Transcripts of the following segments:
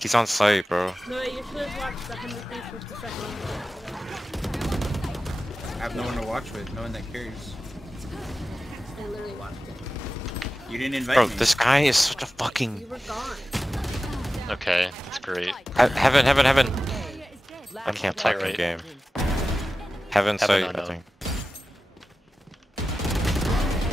He's on site, bro. No, you should have watched the 100 Thieves with the second one. I have no one to watch with, no one that cares. I literally watched it. You didn't invite Bro, me. this guy is such a You fucking were gone. Okay, that's great. he- heaven, heaven, heaven. I can't Tight fucking right. game. Heaven Heaven site, I think.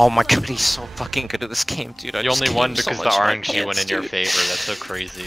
Oh my god, he's so fucking good at this game, dude. I You only won him so because the RNG went in your favor. That's so crazy.